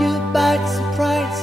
you by surprise.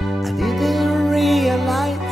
I didn't realize.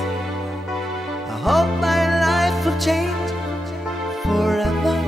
I hope my life will change forever.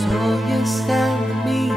So you stand to me.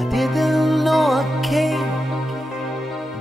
I didn't know a cake.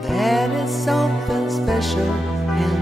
There is something special in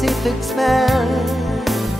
perfect man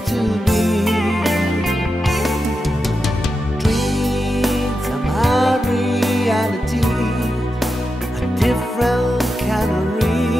to be. Dreams are my reality, a different kind of reality.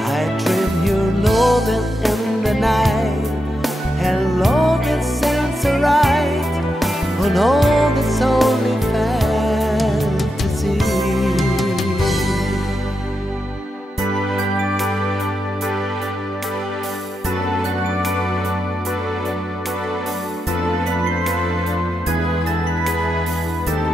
I dream you're loving in the night, and love it sounds alright. Oh no,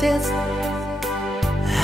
exist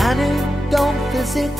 and it don't exist,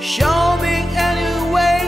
show me any way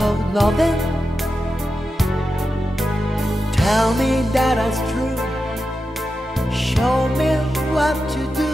of loving. Tell me that it's true. Show me what to do.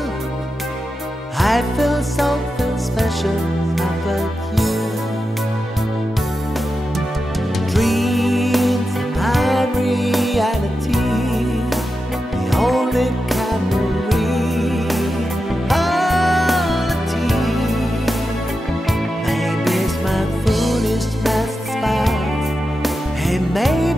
I feel something special about you. Dreams my reality. The only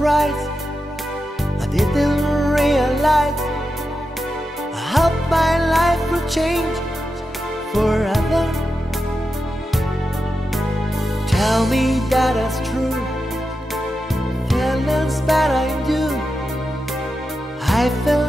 surprise. I didn't realize how my life would change forever. Tell me that it's true. Feelings that I do. I feel